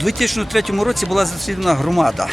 У 2003 році була засідана громада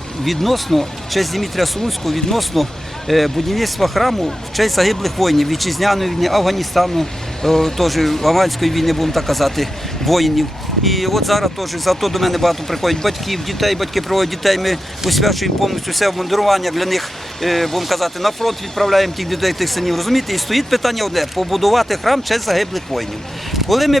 відносно в честь Дмитрія Солунського, відносно е, будівництва храму в честь загиблих воїнів вітчизняної війни, Афганістану, е, теж афганської війни, будемо так казати, воїнів. І от зараз теж зато до мене багато приходять батьків, дітей, батьки проводять дітей. Ми освячуємо повністю все в обмундирування для них, е, будемо казати, на фронт відправляємо тих дітей, тих синів. Розумієте, і стоїть питання одне побудувати храм честь загиблих воїнів. Коли ми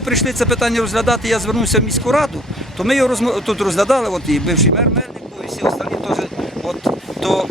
прийшли це питання розглядати, я звернувся в міську раду, то ми його розмо- тут розглядали, от і бивший мер Мельник і всі остальні теж. От, то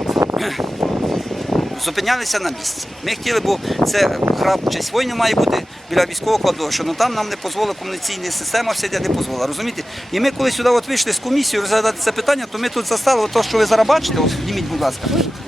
зупинялися на місці. Ми хотіли, бо це храм честь воїнів має бути біля військового кладовища. Ну там нам не дозволила комунікаційна система, де не дозволила. Розумієте? І ми коли сюди от вийшли з комісією розглядати це питання, то ми тут застали те, що ви зараз бачите, ось зніміть, будь ласка,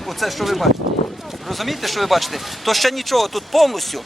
оце, що ви бачите. Розумієте, що ви бачите? То ще нічого, тут повністю.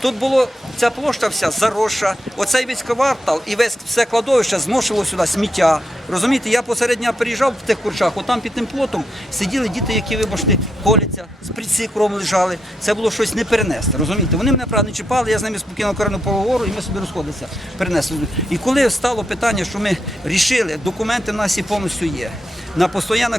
Тут було ця площа вся заросша, оцей весь квартал і весь все кладовище зношило сюди сміття. Розумієте, я посеред дня приїжджав в тих курчах, отам під тим плотом сиділи діти, які, вибачте, коляться, з прицикром лежали. Це було щось не перенести. Розумієте? Вони мене правда не чіпали, я з ними спокійно корено поговорю, і ми собі розходилися. Перенесли. І коли стало питання, що ми рішили, документи в нас і повністю є. На постійне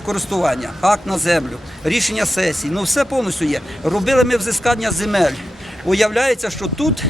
користування, акт на землю, рішення сесії, ну все повністю є. Робили ми взискання земель. Уявляється, що тут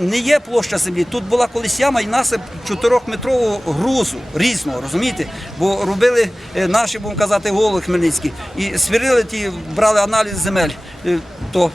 не є площа землі, тут була колись яма і насип 4-метрового грузу різного, розумієте? Бо робили е, наші, будемо казати, голови Хмельницькі, і свірили ті, брали аналіз земель. е, То,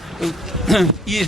е, і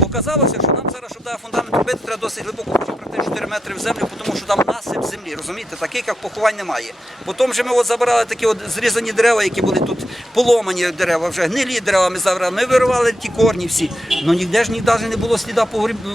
Оказалося, що нам зараз, щоб фундамент робити, треба досить глибоко, хоча 4 метри в землю, тому що там насип землі, розумієте, таких як поховань немає. Потім же ми от забирали такі от зрізані дерева, які були тут поломані дерева, вже гнилі дерева ми забрали, ми вирували ті корні всі. Ну ніде ж ні навіть не було сліда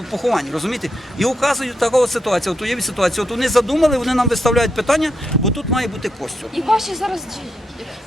поховань, розумієте? І указують така ситуація. От уявіть ситуацію. От вони задумали, вони нам виставляють питання, бо тут має бути костюм. І ваші зараз дії.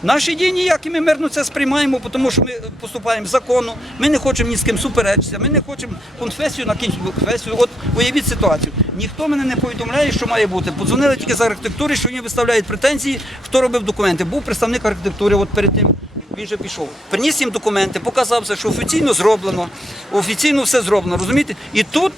Наші дії ніякі, ми мирно це сприймаємо, тому що ми поступаємо законно, ми не хочемо ні з ким суперечитися, ми не хочемо конфесію на кінцю конфесію. От уявіть ситуацію. Ніхто мене не повідомляє, що має бути. Подзвонили тільки з архітектури, що вони виставляють претензії, хто робив документи. Був представник архітектури, от перед тим. Він же пішов. Приніс їм документи, показав все, що офіційно зроблено, офіційно все зроблено, розумієте? І тут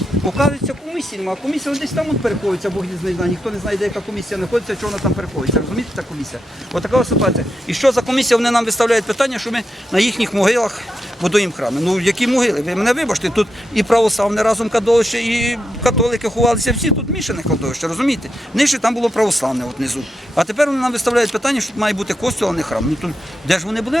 оказується комісія, немає. комісія десь там от переховується, Бог не знає, ніхто не знає, де яка комісія знаходиться, чого вона там переховується. Розумієте, та комісія? Отака ситуація. І що за комісія? Вони нам виставляють питання, що ми на їхніх могилах будуємо храми. Ну які могили? Ви мене вибачте, тут і православне разом кладовище, і католики ховалися, всі тут мішане кладовище, розумієте? Нижче там було православне от внизу. А тепер вони нам виставляють питання, що тут має бути костюл, а не храм. Ну тут де ж вони були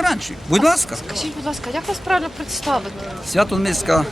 раніше? Будь ласка. Скажіть, будь ласка, як вас правильно представити? Свято-Дмитрівська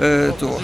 е, то,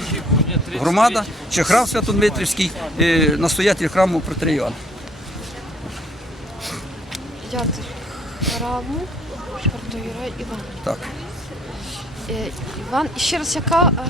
громада чи храм Свято-Дмитрівський, е, настоятель храму проти Іоанна. Храму Протоїра Іван. Так. Е, Іван, і ще раз яка? е,